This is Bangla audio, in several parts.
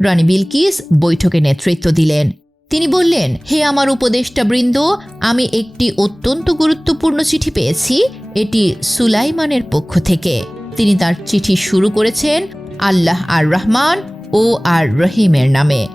রানী বিলকিস বৈঠকে নেতৃত্ব দিলেন। তিনি বললেন, হে আমার উপদেষ্টা বৃন্দ, আমি একটি অত্যন্ত গুরুত্বপূর্ণ চিঠি পেয়েছি, এটি সুলাইমানের পক্ষ থেকে। তিনি তার চিঠি শুরু করেছেন আল্লাহ আর রহমান ও আর রহিমের নামে।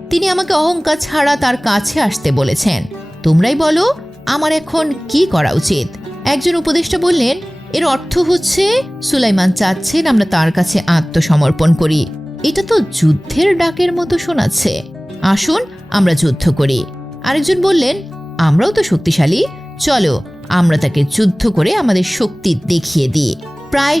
তিনি আমাকে অহংকার ছাড়া তার কাছে আসতে বলেছেন। তোমরাই বলো, আমার এখন কি করা উচিত? একজন উপদেষ্টা বললেন, এর অর্থ হচ্ছে, সুলাইমান চাচ্ছেন আমরা তার কাছে আত্মসমর্পণ করি। এটা তো যুদ্ধের ডাকের মতো শোনাচ্ছে। আসুন, আমরা যুদ্ধ করি। আরেকজন বললেন, আমরাও তো শক্তিশালী। চলো, আমরা তাকে যুদ্ধ করে আমাদের শক্তি দেখিয়ে দিই। প্রায়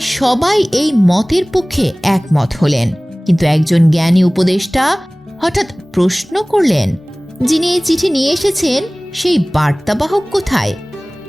সবাই এই মতের পক্ষে একমত হলেন। কিন্তু একজন জ্ঞানী উপদেষ্টা হঠাৎ প্রশ্ন করলেন, যিনি এই চিঠি নিয়ে এসেছেন, সেই বার্তাবাহক কোথায়?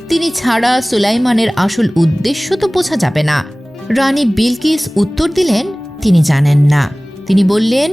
তিনি ছাড়া সুলাইমানের আসল উদ্দেশ্য তো বোঝা যাবে না। রানী বিলকিস উত্তর দিলেন, তিনি জানেন না। তিনি বললেন